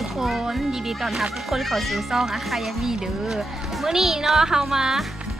ทุกคนยินดีต้อนรับทุกคนเข้าสู่ซ่องอาคายามีเด้อเมื่อนี้เนาะเฮามา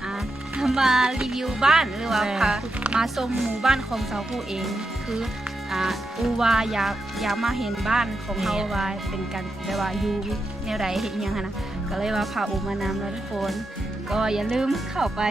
อ่ามารีวิวบ้านหรือว่าแม่พามาชมหมู่บ้านของสาวผู้เอง คืออ่าอูวาอยากอยากมาเห็นบ้านของเฮาว่าเป็นกันแบบว่าอยู่แนวใดเห็นยังหั้นนะก็เลยว่าพาอูมานำแล้วทุกคน ก็อย่าลืมเข้าไป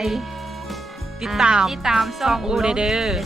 ติดตามอ่ติดตามซ่องซ่องอูเด้อเ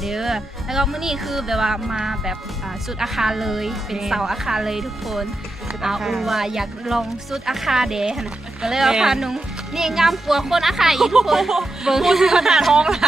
ด้อแล้วก็มื้อนี้คือแบบว่ามาแบบอ่าสุดอาคารเลยเป็นแม่เสาอาคารเลยทุกคนสุดอาอาคารอูว่าอยากลองสุดอาคาเดะนะก็เลยว่าแม่พานุงนี่งามกว่าคนอาคาอีกทุกคนเบิ่งพูดขนาดท้องไหล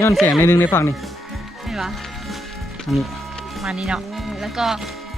ย้อนแสงในนึงในฝั่งนี่เห็นปะอันนี้มานี่เนาะแล้วก็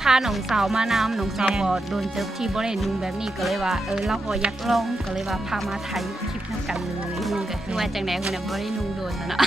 พาหนองสาวมานำหนองสาวแม่ก็โดนเจอที่บ่ได้นุงแบบนี้ก็เลยว่าเออเราก็อยากลองก็เลยว่าพามาถ่ายคลิปนำกันเลยนุงก็คือว่าจังไดคนน่ะบ่ได้นุงโดนแล้วเนาะ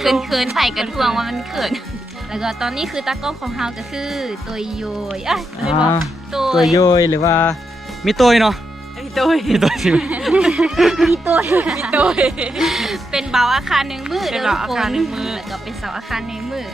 เขินเขินๆไผ่กันทวงว่ามันเขินแล้วก็ตอนนี้คือตากล้องของเฮาก็คือตัวโยยเอ้ยไม่บอกอ่าตัวตัวโยยหรือว่ามีตัวเนาะไอ้ตุ้ยมีตัวสิมีตัวมีตุ้ยเป็นเบาอาคารหนึ่งมือเป็นเด้อเบาทุกอาคารหนึ่งมื้อแล้วก็เป็นเสาอาคารหนึ่งมือ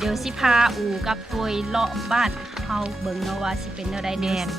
เดี๋ยวสิพาอูกับตัวเลาะบ้านเฮาเบิ่งเนาะว่าสิเป็นแนวใดแมเดี๋ยนว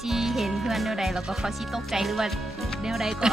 สิเห็นเพื่อนแนวใดแล้วก็เขาสิตกใจหรือว่าแนวใดก็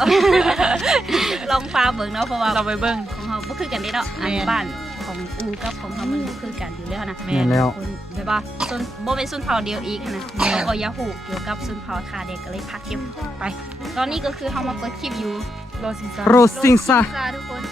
ลองฟ้าเบิ่งเนาะเพราะว่าเราไปเบิ้งของเฮาบ่คือกันเด้เนาะอันแม่นบ้านของอูกับของเฮามันบ่คือกันอยู่แล้วนะแม่แม่นแล้วคนแบบว่าส่วนบ่เป็นส่วนเผาเดียวอีกนะแม่นแล้วก็อยาหูเกี่ยวกับส่วนเผาคาเด็กก็เลยพาคลิปไป ตอนนี้ก็คือเฮามาเปิดคลิปอยู่โรซินซ่าโรซิงซาจ้าทุกคน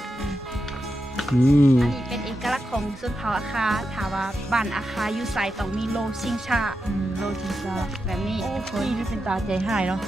นี่อันนี้เป็นเอกลักษณ์ของส่วนเผาอาคาถามว่าบ้านอาคาอยู่ไซต้องมีโลซิงชาอืมโรซินซ่าแบบนี้โอ้ทุกคนพี่นี่เป็นตาใจหายเนาะ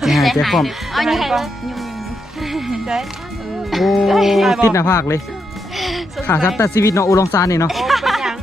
ใจหายใจคว่อ๋อยังไงใจหายยุ่งใช่ๆเออำโอ้ติดหน้าผากเลย ขาดซับแต่ชีวิตเนาะอูลองซานนี่เนาะ โอ้เป็นหยัง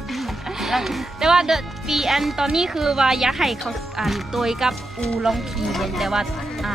แต่ว่าเดอะ ปีอันตอนนี้คือว่าอยากให้เขาอ่านตัวกับอูลองขี่เบิ่งแต่ว่าอ่า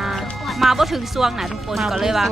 มาบ่ถึงช่วงน่ะทุกคนก็เลยว่า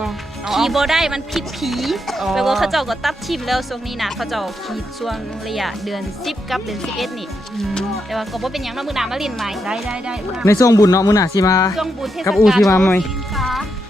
อ๋อขี่บ่ได้มันผิดผีอ๋อ แล้วก็เขาเจ้าก็ตัดทิมแล้วช่วงนี้นะเขาเจ้าขี่ช่วงระยะเดือน 10 กับเดือน11นี่อืมแต่ว่าก็บ่เป็นหยังเนาะมื้อหน้ามาเรียนใหม่ได้ได้ได้มื้อหน้าในช่วงบุญเนาะมื้อหน้าสิมา ช่วงบุญเทศกาลกับอูที่มาใหม่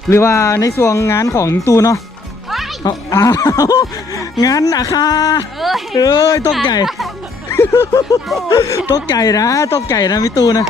หรือว่าในช่วงงานของมิตูเนาะเอาอ้าวงานอาคาเอ้ย เอ้ยตกใจ ตกใจนะตกใจนะมิตูนะ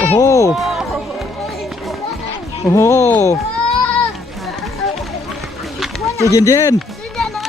โอ้โห โอ้โหใจเย็นเย็น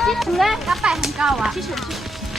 ที่ชุเลยกาแฟของเก่าอะที่ชุ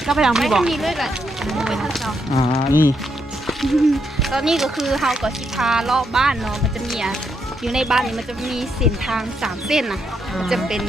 ก็ไปทางไม่พี่บอกมีเลยแหละไปทางเก่าๆอ่านี่ตอนนี้ก็คือเฮาก็สิพารอบบ้านเนาะมันจะมีอะอยู่ในบ้านนี่มันจะมีเส้นทางสามเส้นนะมันจะเป็น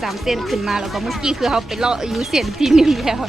สามเส้นขึ้นมาแล้วก็เมื่อกี้คือเฮาไปเลาะอยู่เส้นที่หนึ่งแล้ว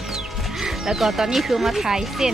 แล้วก็ตอนนี้คือมาถ่ายเส้น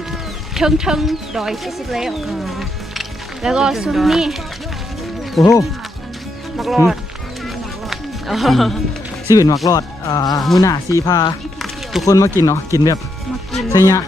เทิงเทิงๆดอยที่สุดแล้วแล้วก็ซุมนี่โอ้โหมักรอดสิเป็นหมักรอดอ่ามือหน้าสีพา ทุกคนมากินเนาะกินแบบมากินใช่ยะ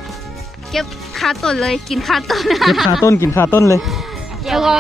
เก็บคาต้นเลยกินคาต้นเก็บขาต้นกินขาต้นเลย แล้วก็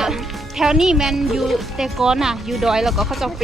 แถวนี้แมนอยู่แต่ก่อนอะอยู่ดอยแล้วก็เขาจะไป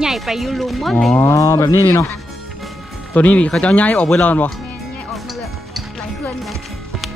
ใหญ่ไปอยู่ลุมเมื่ออ๋อแบบนี้นี่เนาะตัวนี้นี่เขาจะเอาย้ายออกเวลาบ่ พื่อนเลย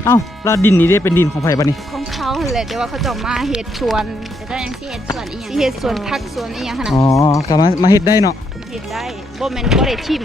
เอ้าแล้วดินนี่ได้เป็นดินของไผ่ปะนี่ของเขาหั่นแหละแต่ว่าเขาจะมาเฮ็ดสวนแต่ก็ยังสิเฮ็ดสวนอีหยังสิเฮ็ดสวนผักสวนอีหยังขนาดอ๋อกลับมามาเฮ็ดได้เนาะเฮ็ดได้บ่แม่นบ่ได้ทิ่ม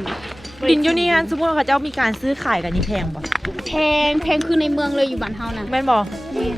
ดินอยู่นี่ฮันสมมติว่าเขาเจ้ามีการซื้อขายกันนี่แพงบ่แพงแพงคือในเมืองเลยอยู่บ้านเฮานะแม่นบ่แม่น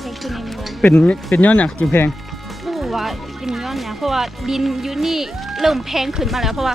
แพงคือในเมืองเป็นเป็นย้อนอย่างจริงแพงบ่รู้ว่าเป็นย้อนหยังเพราะว่าดินอยู่นี่เริ่มแพงขึ้นมาแล้วเพราะว่า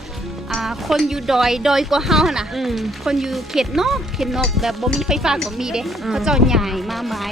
อ่าคนอยู่ดอยดอยกว่าเฮาหั่นน่ะ อืม คนอยู่เขตนอกเขตนอกแบบบ่มีไฟฟ้าก็มีเด้อืม เขาเจ้าใหญ่มาใหม่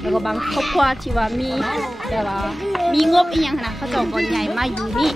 แล้วก็บางครอบครัวที่ว่ามีแต่ว่ามีงบอีหยังหั้นนะเขาเจ้าก็ใหญ่มาอยู่นี่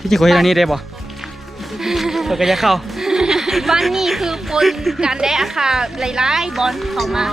พี่จิ๋วเฮ็ดอันนี้ได้บ่ตัวก็จะเข้า บ้านนี้คือปนกันได้อาคาหลายๆบอลเข้ามา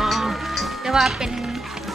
แต่ว่าเป็น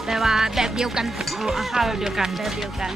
แต่ว่าแบบเดียวกัน เอาอาคารแบบเดียวกัน แบบเดียวกัน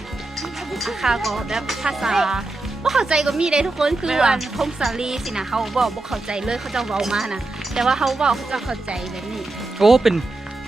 อาคาก็แบบภาษา บ่เข้าใจก็มีได้ทุกคนคือไม่ว่าอันพงศาลีสินะเขาบอกบ่เข้าใจเลยเขาเจะเว้ามานะแต่ว่าเขาเว้าเขาเจะเข้าใจแบบนี้โอ้เป็น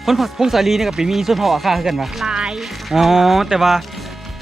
คนพงศาลีนี่ก็เป็นมีส่วนเผ่าอาคาคือกันปะหลายอ๋อแต่ว่า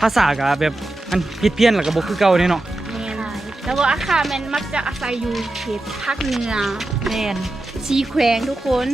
ภาษาก็แบบมันผิดเพี้ยนแล้วก็บ่คือเก่าเนี่ยเนาะแม่นแล้วก็อาคาแมันมักจะอาศัยอยู่เขตภาคเหนือแม่นชีแขวงทุกคน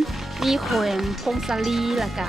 มีแขวงพงศาลีแล้วก็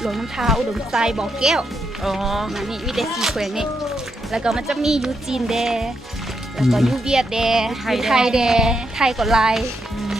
หลวงน้ำทาอุดมไซบ่อแก้วอ๋อมานี่มีแต่สีแขวงนี่ แล้วก็มันจะมีอยูจีนแดแล้วก็อืมยูเวียดแดอยู่ไทยแดไทยก็หลาย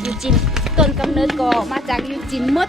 อยู่จีนต้นกำเนิดก็มาจากอยู่จีนหมด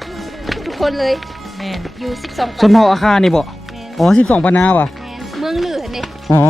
ทุกคนเลยแม่นอยู่12ชนเผ่าอาคานี่บ่แม่นอ๋อ12ปานาวะแม่นเมืองหลือเนี่ยอ๋อ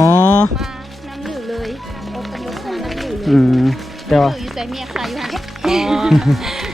มาน้ำหลือเลยอพยพมาน้ำหลือเลยอืมแต่ว่าอยู่ใส่เมียค่ะอยู่หันอ๋อ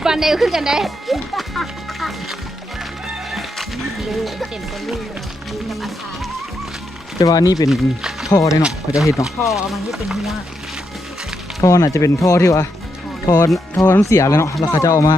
ปันเดียวคือกันได้เต็มก็ลูกลูกกับอาคา แต่ว่านี่เป็นท่อได้เนาะเขาจะเฮ็ดเนาะพ่อเอามาให้เป็นที่หน้าท่อน่ะจะเป็นท่อที่ว่าท่อท่อน้ำเสียเลยเนาะแล้วเขาจะเอามา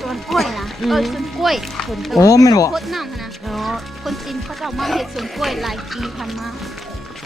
สวนกล้วยนะเออสวนกล้วยสวนกล้วยโอ้แม่นบ่โคตรน้ำนะเนาะคนจีนเขาจะเอามาเห็ดสวนกล้วยหลายปีพันมา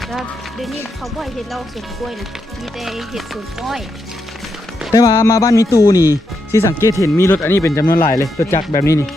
แล้วเดี๋ยวนี้เขาบ่อยเห็ดเราสวนกล้วยนะมีแต่เห็ดสวนกล้วยแต่ว่ามาบ้านมิตูนี่ที่สังเกตเห็นมีรถอันนี้เป็นจำนวนหลายเลยรถจักรแบบนี้นี่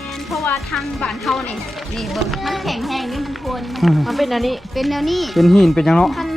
ทางบ้านเฮานี่นี่เบิ่งมันแข็งแห้งนี่มันทนอ่ามันเป็นอันนี้เป็นแนวนี้เป็นหินเป็นหยังเนาะท่าน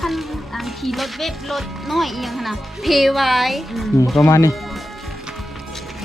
ท่านอ่าขี่รถเวทรถน้อยอีหยังหั้นนะเพไว้อืมประมาณนี้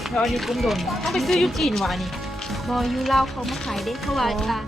แล้วอันนี้กุ้งโดนต้องไปซื้ออยูจีนวะอันนี้บอยูเล่าวเขามาขายได้เพราะว่าอ่า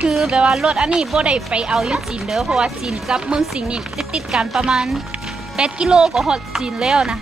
คือแบบว่ารถอันนี้บ่ได้ไปเอาอยู่จีนเด้อเพราะว่าจีนกับเมืองสิงห์นี่ติดติดๆกันประมาณ 8 กิโลก็ฮอดจีนแล้วนะ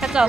ก็จะ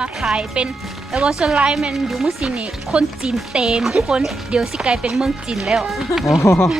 มาขายเป็น แล้วก็ส่วนหลายมันอยู่เมืองสิงห์นี่คนจีนเต็มทุกคนเดี๋ยวสิกลายเป็นเมืองจีนแล้วอ๋อ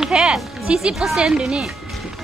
แค่40%เดี๋ยวนี้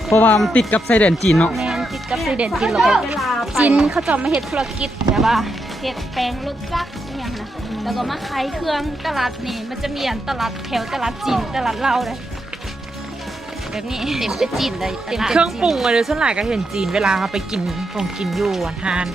เพราะว่ามันติดกับชายแดนจีนเนาะแมนติดกับชายแดนจีนแล้วก็เวลาไปจีนเขาจะมาเฮ็ดธุรกิจแบบว่าเฮ็ดแปลงรถจักรอหย่างนะแล้วก็มาขายเครื่องตลาดนี่มันจะมีอันตลาดแถวตลาดจีนตลาดลาวเลยแบบนี้เต็มจะจีนเลยเต็มเครื่องปรุงมาเลยส่วนหลายก็เห็นจีนเวลาเขาไปกินของกินอยู่อาหาร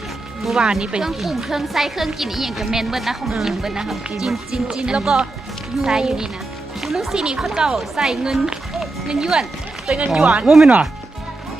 เมื่อวานนี้เคไปรื่องปกิรุนงเครื่องใส่เครื่องกินอีหยังกับแมนเบิดนะของกินเบิดนะครับอืมจีนจีนจีนแล้วก็ใส่อยู่นี่นะอยู่เมุกซีนี่เขาเจ้าใส่เงินเงินหยวนเป็นเงินหยวนว่าแม่นว่ะ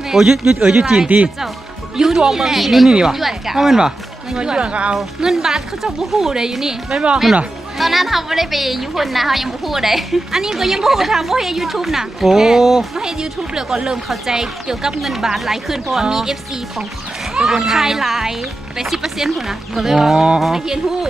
แม่โอ้ยยุดยุดเออยุดจีนที่เขาเจ้าอยู่ทวงเมืองจีนนี่นี่นี่วะหยวนกะว่าแม่นว่ะเงินเงินหยหยววนนก็เอาเงินบาทเขาเจ้าบ่ฮู้เลยอยู่นี่ไม่บอกแม่นว่ะตอนนั้นเขาไม่ได้ไปยุคนนะเขายังไม่พูดเลยอันนี้ก็ยังพูดทำว่าเฮยูทูบนะโอ้ไม่ให้ยูทูบเลยก็เริ่มเข้าใจเกี่ยวกับเงินบาทหลายขึ้นเพราะว่ามี FC ของ คนไทยหลายไปสิบเปอร์เซ็นต์คนนะก็เลยว่าไปเฮียนฮู้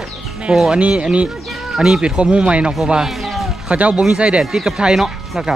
โอ้อันนี้อันนี้อันนี้เป็นความรู้ใหม่เนาะเพราะว่า เขาเจ้าบ่มีชายแดนติดกับไทยเนาะแล้วก็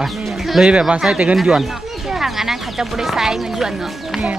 เลยแบบว่าใช้แต่เงินหยวนคือทางอันนั้นเขาจะบริษัทเงินหยวนเนาะแม่น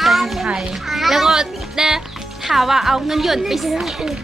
ใช่เงินไทย แล้วก็ได้ถามว่าเอาเงินหยวนไปซื้อ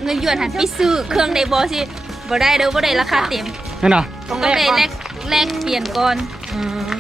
เงินหยวนหันไปซื้อเครื่องในบอสิบ่ได้เด้อบ่ได้ราคาเต็มนั่นน่ะต้องได้แลกแลกเปลี่ยนก่อนอืม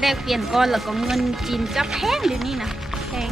แลกเปลี่ยนก่อนแล้วก็เงินจีนจะแพงเดี๋ยวนี้นะแพง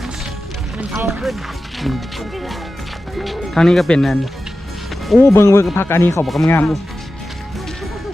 มันจีนขึ้นอืมทางนี้ก็เป็นนั่นโอ้เบิ่งเบิ่งผักอันนี้เขาบอกกำงามอู้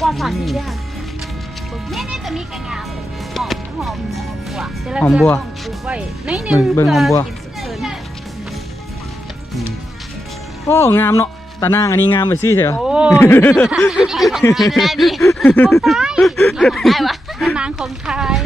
ว่าสารที่ได้ค่ะนี่นี่ตัวนี้ก็งามหอมหอมหอมบัวหอมบัวปลูกไว้ในหนึเบิ่งงเบิ่งหอมบัวกินสุกเชิญอืมโอ้งามเนาะตานางอันนี้งามไปซี่ใช่ปะโอ้กินได้ดิของไทยนี่ของได้วะนางของไทย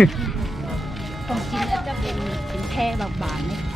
ของจีนก็จะเป็นเป็นแพร่บางๆนี่เอา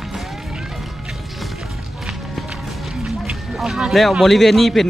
แล้วบริเวณนี้เป็น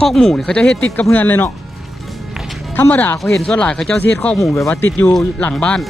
คอกหมูนี่เขาจะเฮ็ดติดกับเพื่อนเลยเนาะธรรมดาเขาเห็นส่วนหลายเขาเจ้าสิเฮ็ดคอกหมูแบบว่าติดอยู่หลังบ้าน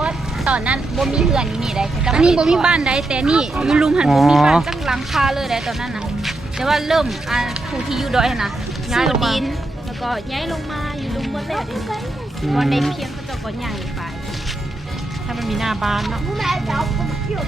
ว่าตอนนั้นบ่มีเหือนอยู่นี่ได้อันนี้บ่มีบ้านใดแต่นี่อยู่ลุมหันบ่มีบ้านจักหลังคาเลยได้ตอนนั้นน่ะแต่ว่าเริ่มอ่าผู้ที่อยู่ดอยหั่นน่ะซื้อดินแล้วก็ย้ายลงมาอยู่ลุมหมดแล้วเดี๋ยวนี้อืมวันได้เพียงเขาเจะก็ใหญ่ไป ถ้ามันมีหน้าบ้านเนาะ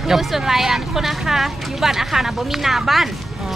คือส่วนไรอันคนอาคาอยู่บ้านอาคารนะบ่มีหนาบ้าน อ๋อ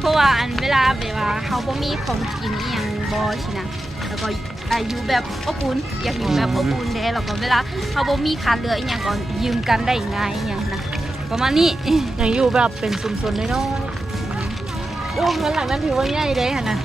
เพราะว่าอันเวลาแบบว่าเฮาบ่มีของกินอีหยังบ่สินะแล้วก็อายุแบบอบอุ่นอยากอยู่แบบอบอุ่นแด้แล้วก็เวลาเฮาบ่มีขาดเหลืออีหยังก็ยืมกันได้ง่ายอีหยังนะประมาณนี้ยังอยู่แบบเป็นชุมชนน้อยๆโอ้เงินหลังนั้นถือว่าใหญ่เด้ค่ะนะ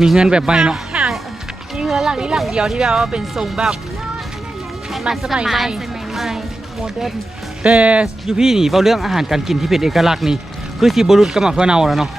มีเงินแบบใบเนาะหมีเงินหลังนี้หลังเดียวที่แบบว่าเป็นทรงแบบ มันสมัยใหม่สมัยใหม่โมเดิร์นแต่อยู่พี่นี่เว้าเรื่องอาหารการกินที่เป็นเอกลักษณ์นี่คือสิบ่รุดกับหมักถั่วเน่าแล้วเนาะ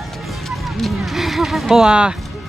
เพราะว่า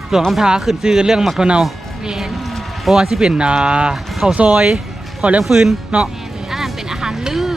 หลวงอำพาขึ้นชื่อเรื่องหมักถั่วเน่าแม่นเพราะว่าสิเป็นอ่าข้าวซอยข้าวเลี้ยงฟืนเนาะแม่นอันนั้นเป็นอาหารลือ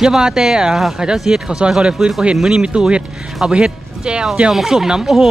อย่าว่าแต่อ่าข้าเจ้าสิเฮ็ดข้าวซอยข้าวเลี้ยงฟืนก็เห็นมื้อนี้มีตู้เฮ็ดเอาไปเฮ็ดเจลแจ่วหมักส้มน้ำโอ้โห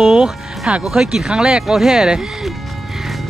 หากก็เคยกินครั้งแรกเอาแท้เลย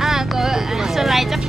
อ่าก็อันส่วนไรจะแบบว่า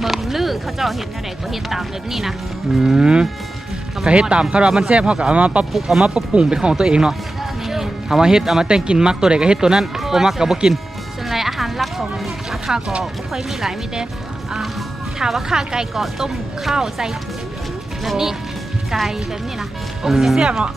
เบิ่งลือเขาเจ้าเฮ็ดแนวใดก็เฮ็ดตามแบบนี้นะอืมก็เฮ็ดตามคาดว่ามันแซ่บเฮาก็เอามาปรับปรุงเอามาปรับปรุงเป็นของตัวเองเนาะแม่นเอามาเฮ็ดเอามาแต่งกินมักตัวใดก็เฮ็ดตัวนั้นบ่มักก็บ่กิน ส่วนไรอาหารหลักของอาคาก็บ่ค่อยมีหลายมีแต่อ่าถามว่าข้าไก่ก็ต้มข้าวใส่แบบนี้ไก่แบบนี้นะโอ้ยเสียบเหรอ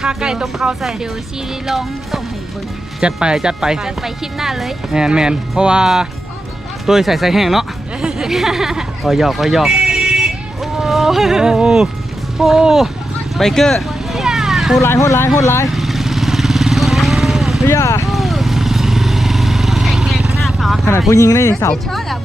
ข้าไก่ต้มข้าวใส่เดี๋ยวชีลองต้มให้เบิ่งจัดไปจัดไปจะไปคลิปหน้าเลย แมนแมนเพราะว่า ตัวใส่ใส่แห้งเนาะคอยหยอกคอยหยอกโอ้โอ้โหโอ้ไบเกอร์โหดร้ายโหดร้ายโหดร้ายเฮ้ยอะแข็งแรงขนาดสาวขนาดผู้ยิงได้เสา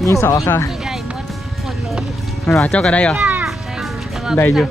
ยิงเสาอะค่ะได้หมดหมดเลยมันว่าเจ้าก็ได้เหรอ ได้อยู่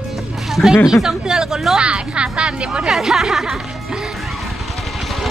เคยขี่สองเทือแล้วก็ล้มขาขาสั้นเดี๋ยวมาถึงโอ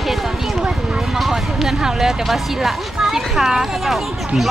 เคตอนนี้ก็คือมาหอดเงินเฮาแล้วแต่ว่าชิละชิพาเขาเจ้าอืม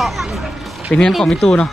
เป็นเงินของมิตูเนาะ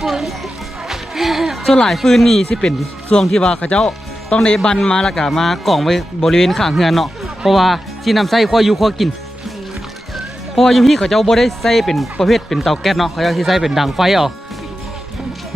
ฟื้นส่วนหลายฟืนนี่สิเป็นช่วงที่ว่าเขาเจ้าต้องได้บันมาแล้วก็มากล่องไว้บริเวณข้างเฮือนเนาะเพราะว่าสินำไส้ข้ออยู่ข้อกินเพราะว่าอยู่พี่เขาเจ้าบ่ได้ใส่เป็นประเภทเป็นเตาแก๊สเนาะเขาเจ้าสิใส่เป็นดังไฟเอา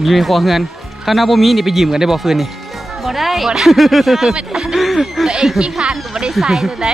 อยู่ในครัวเฮือนคณะบ่มีนี่ไปยืมกันได้บ่ฟืนนี่ บ่ได้บ่ได้ไม่ทันตัวเองขี้คร้านก็บ่ได้ใส่ตัวใด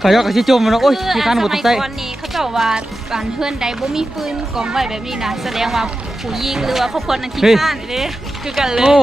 เขาเจ้าก็สิจมมันเนาะโอ้ยที่คันบ่สต้มัอยงใส่ก่อนนี้เขาเจ้าว่าบ้านเฮือนใดบ่มีฟืนกองไว้แบบนี้นะแสดงว่าผู้หญิงหรือว่าครอบครัวนั้นขี้คร้านเด้คือกันเลยโอ้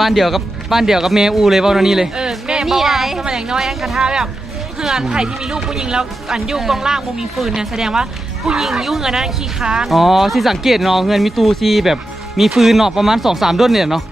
บ้านเดียวกับบ้านเดียวกับแม่อูเลยเว้าเนาะนี่เลยเออแม่บอกว่าสมัยอย่างน้อยอันกระทาแบบเฮือนไผ่ที่มีลูกผู้หญิงแล้วอันอยู่กองล่างบ่มีฟืนเนี่ยแสดงว่าผู้หญิงอยู่เฮือนนั้นขี้ค้านอ๋อสิสังเกตเนาะเฮือนมีตู้ซีแบบมีฟืนเนาะประมาณ2-3ด้นเนี่ยเนาะ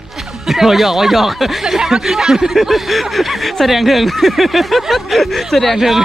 โอ้ยหยอกโอ้ยหยอกแสดงถึง แสดงถึง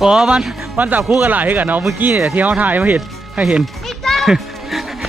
โอ้มันมันจับคู่กันหลายให้กันเนาะเมื่อกี้เนี่ยที่เขาถ่ายมาเห็นให้เห็น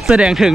แสดงถึง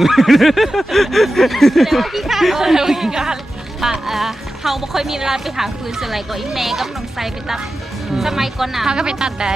ขี้คร้านเอเอออขี้ค้านอ่าอ่าเฮาบ่ค่อยมีเวลาไปหาฟืนส่วนใหญ่ก็อีแม่กับน้องไซไปตัดอืมสมัยก่อนน่ะเขาก็ไปตัดใด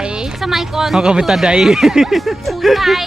สมัยก่อนเขาก็ไปตัดใดผู้ชาย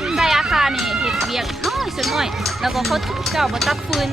ผู้ชายอาคารนี่เฮ็ดเวียกน้อยสุดน้อย แล้วก็เขาเจ้าบ่ตัดฟืน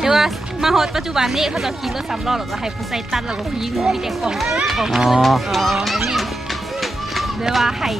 แต่ว่ามาฮอดปัจจุบันนี้เขาจะขี่รถสามล้อแล้วก็ให้ผู้ชายตัดแล้วก็ผู้หญิงมีแต่ของของอ๋อ ฟืนอ๋อแล้วนี่เรียกว่าให้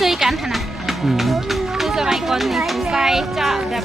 ช่วยๆกันหั่นนะอืมคือส มัยก่อนนี่ผู้ชายจะแบบ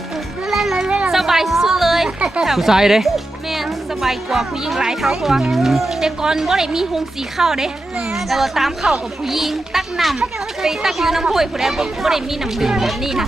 สบายสุดเลยแบบผู้ชายเด้แม่นสบายกว่าผู้หญิงหลายเท่าเพราะว่าอืมแต่ก่อนบ่ได้มีโฮงสีข้าวเด้แล้วก็ตามเข้ากับผู้หญิงตักน้ำไปตักอยู่น้ำพุยผู้ใดบ่บ่ได้มีน้ำดื่มแบบนี้นะ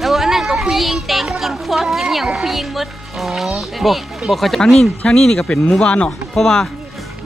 แล้วอันนั้นก็ผู้หญิงแต่งกินครัวกินหยังก็ผู้หญิงหมดอ๋อแบบบอกนี้บอกเขาจะทางนี้ทางนี้นี่ก็เป็นหมู่บ้านเนาะเพราะว่า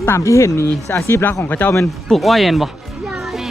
ตามที่เห็นนี่อาชีพหลักของเขาเจ้าเป็นปลูกอ้อยเห็นบ่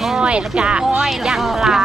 อ้อยแล้วก็อ้อยแล้วยางก็พา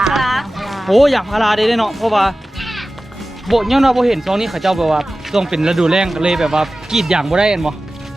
รายางพาราโอ้อยากพาราได้เนาะเพราะว่าโบเนี่ยเนาะบ่เห็นช่วงนี้เขาเจ้าแบบว่าต้องเป็นฤดูแล้งก็เลยแบบว่ากรีดยางบ่ได้เห็นบ่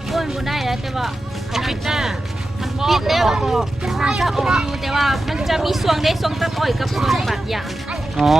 โอ้ยบ่ได้แล้วแต่ว่าเขาปิดหน้ามันบอปิกดแล้วก็น่าจะออกอยู่แต่ว่ามันจะมีช่วงได้ช่วงตัดอ้อยกับช่วงปาดยางอ๋อ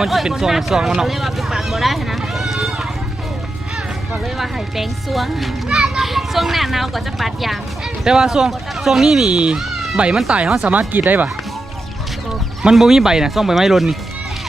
มันจะเป็นช่วงช่วงมันเนาะก็เลยว่าไปปาดบ่ได้นะก็เลยว่าให้แปลงช่วงช่วงหน้าหนาวก็จะปาดยาง แต่ว่าช่วงช่วงนี้นี่ใบมันตายเขาสามารถกรีดได้ปะ มันบ่มีใบนะช่วงใบไม้หล่นนี่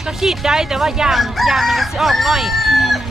ก็ขีดได้แต่ว่ายางยางมันก็สิออกหน่อย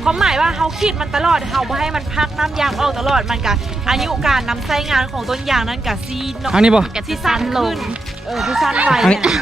ความหมายว่าเฮาขีดมันตลอดเฮาบ่ให้มันพักน้ำยางออกตลอดมันก็อายุการนำไส้งานของต้นยางนั้นก็ซีเนาะอันนี้บ่กับซีที่สั้สั้นนลขึ้งนเออซีสั้นไวอันนี้เนี่ย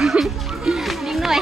นิดหน่อย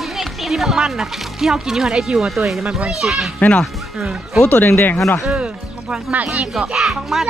นิดหน่อยเต็มที่มันมันน่ะที่เฮากินอยู่หันไอทิวอะตัวนี้มันพอนสุกไงแม่นเนาะเออโอ้ตัวแดงๆครับเนาะเออมันพอน หมากอีกก็ท้องมัน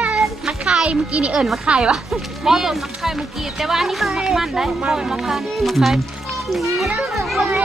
มะไข่เมื่อกี้นี่เอิ่นมะไข่ปะบอสมักไข่เมื่อกี้แต่ว่าอันนี้คือมักมันได้มักมักมันมักไข่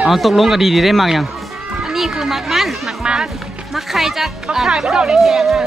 เอาตกลงก็ดีๆได้มากยัง อันนี้คือมักมันมักมันมักไข่จากมันขายไม่ดอกแดงๆอะ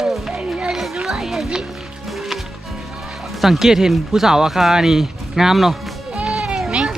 สังเกตเห็นผู้สาวอาคานี่งามเนาะไหม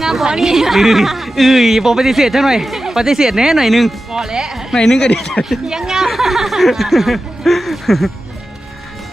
งามบ่นี่อืออือบ่ปฏิเสธจังหน่อยปฏิเสธแหน่หน่อยหนึงพอแล้วหน่อยหนึงก็ดีใจยังงาม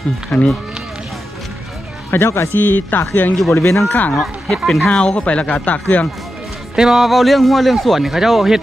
นี่ทางนี้เขาเจ้าก็สิตากเครื่องอยู่บริเวณข้างๆเนาะเฮ็ดเป็นฮาวเข้าไปแล้วก็ตากเครื่อง แต่ว่าเว้าเรื่องหัวเรื่องสวนนี่เขาเจ้าเฮ็ด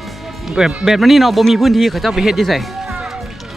แบบแบบนี้เนาะบ่มีพื้นที่เขาเจ้าไปเฮ็ดที่ไส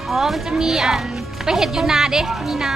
อ๋อ มันจะมีอันไปเห็ดอยู่นาเด้มีนา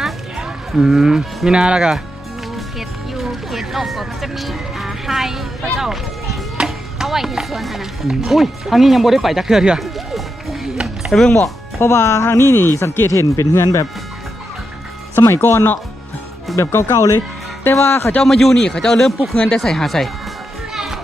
อืม มีนาแล้วก็อยู่เขตอยู่เขตนอกก็มันจะมีอ่าไฮ เขาเจ้าเอาไว้เห็ดสวนหั่นน่ะอืมอุ้ยทางนี้ยังบ่ได้ไปจักเทื่อเทื่อไปเบิ่งบ่เพราะว่าทางนี้นี่สังเกตเห็นเป็นเฮือนแบบสมัยก่อนเนาะแบบเก่าๆเลย แต่ว่าเขาเจ้ามาอยู่นี่ เขาเจ้าเริ่มปลูกเฮือนแต่ใส่หาใส่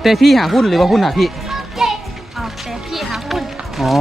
แต่พี่หาหุ้นหรือว่าหุ้นหาพี่เอาแต่พี่หาหุ้นอ๋อ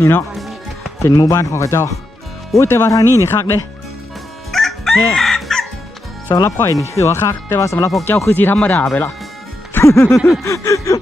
นี่เนาะวันนี้เป็นหมู่บ้านของเขาเจ้าอุ้ยแต่ว่าทางนี้นี่คักเด้แค่ สำหรับข่อยนี่คือว่าคัก แต่ว่าสำหรับพวกเจ้าคือสีธรรมดาไปละ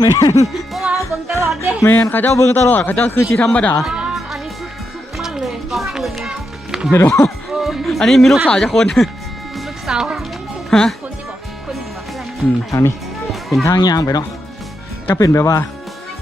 แมนเพราะว่าเบิ่งตลอดเด้แมนเขาเจ้าเบิ่งตลอดเขาเจ้าคือชีธรรมดาอันนี้ชุดชุดมั่นเลยกองฟืนนี่ไม่รู้อันนี้มีลูกสาวจะคน ลูกสาวฮะคนที่บอกคนหนึ่งบอกอืมทางนี้เป็นทางยางไปเนาะก็เป็นแบบว่า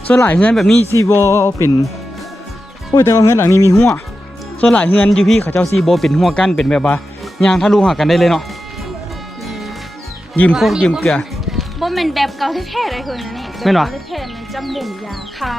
ส่วนหลายเฮือนแบบนี้ซีโบเป็นโอ้ยแต่ว่าเฮือนหลังนี้มีหัวส่วนหลายเฮือนอยู่พี่เขาเจ้าซีโบเป็นหัวกันเป็นแบบว่ายางทะลุหากันได้เลยเนาะ ยืมโคกยืมเกลือบ่แม่นแบบเก่าแท้ๆเลยคือนะนี่แม่นวะ แบบเก่าแท้ๆมันจะหมุนยาคา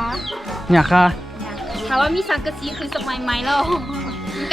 เนี่ยค่ะถามว่ามีสังกะสีคือสมัยใหม่แล้ว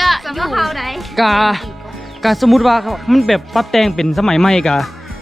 ก็สำหรับเฮาได้กากาสมมติว่ามันแบบปรับแต่งเป็นสมัยใหม่กะ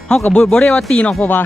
เฮากับบ่ได้ว่าตีเนาะเพราะว่า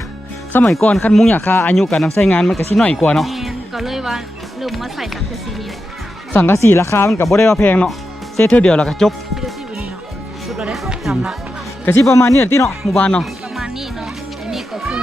สมัยก่อนคันมุงอยากค่าอายุการนำใช้งานมันก็สิน้อยกว่าเนาะแม่นก็เลยว่าเริ่มมาใส่สังกะสีนี่แหละสังกะสีราคามันก็บ่ได้ว่าแพงเนาะเซตเท่าเดียวแล้วก็จบพี่ดูสิวันนี้เนาะชุดเราได้จำละก็สิประมาณนี้แหละที่เนาะหมู่บ้านเนาะประมาณนี้เนาะอันนี้ก็คือ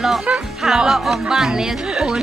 เลาะเลาะออกบ้านเลยทุกคน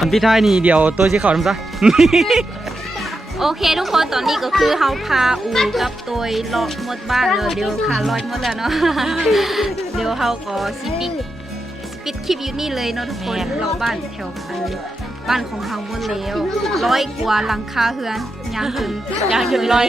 อันพี่ท้ายนี่เดี๋ยวตัวสิเข้านำซะ โอเคทุกคนตอนนี้ก็คือเฮาพาอูกับตัวเลาะหมดบ้านแล้วเดี๋ยวขาลอยหมดแล้วเนาะเดี๋ยวเฮาก็สิปิดสิปิดคลิปอยู่นี่เลยเนาะทุกคนเลาะบ้านแถวอันบ้านของเฮาหมดแล้วร้อยกว่าหลังคาเฮือนยางขึ้นยางหยุดลอย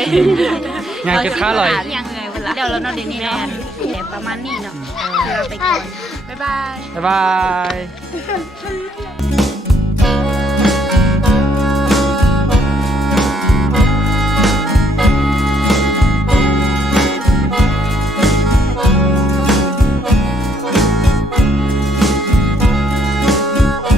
งานเก็บค่าลอยยังไงเว ลาเดี๋ยวเราเนาะเดี๋ยวนี้เนาะแต่ประมาณนี้เนาะเราไปก่อนบ๊ายบาย บ๊ายบาย